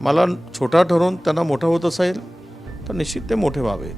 मला छोटा ठरवून त्यांना मोठा होत असेल तर निश्चित ते मोठे व्हावेत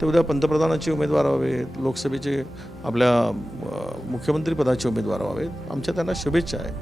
ते उद्या पंतप्रधानाचे उमेदवार व्हावेत लोकसभेचे आपल्या अ, मुख्यमंत्री पदाचे उमेदवार व्हावेत आमच्या त्यांना शुभेच्छा आहेत.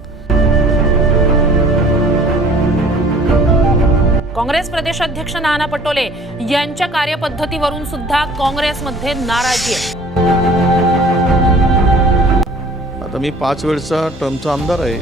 काँग्रेस प्रदेशाध्यक्ष नाना पटोले यांच्या कार्यपद्धतीवरून सुद्धा काँग्रेसमध्ये नाराजी आहे. आता मी पाच वेळचा टर्मचा आमदार आहे.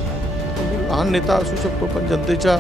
लहान नेता असू शकतो पण जनतेच्या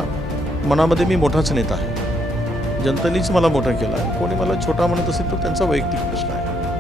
मनामध्ये मी मोठाच नेता आहे. जनतेनेच मला मोठा केला आहे. कोणी मला छोटा म्हणत असेल तर त्यांचा वैयक्तिक प्रश्न आहे.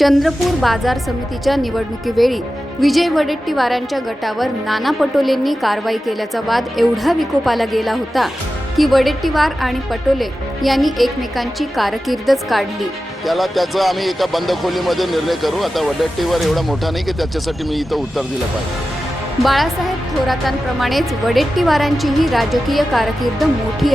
चंद्रपूर बाजार समितीच्या निवडणुकीवेळी विजय वडेट्टीवारांच्या गटावर नाना पटोलेंनी कारवाई केल्याचा वाद एवढा विकोपाला गेला होता की वडेट्टीवार आणि पटोले यांनी एकमेकांची कारकीर्दच काढली. त्याला त्याचं आम्ही एका बंद खोलीमध्ये निर्णय करू आता वडट्टीवर एवढा मोठा नाही की त्याच्यासाठी मी इथं उत्तर दिलं पाहिजे. बाळासाहेब थोरातांप्रमाणेच वडेट्टीवारांचीही राजकीय कारकीर्द मोठी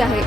आहे.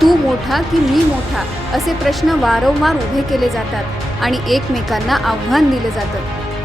तू मोठा की मी मोठा असे प्रश्न वारंवार उभे केले जातात आणि एकमेकांना आव्हान दिले जातं.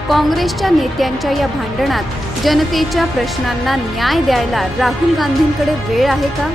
काँग्रेसच्या नेत्यांच्या या भांडणात जनतेच्या प्रश्नांना न्याय द्यायला राहुल गांधींकडे वेळ आहे का?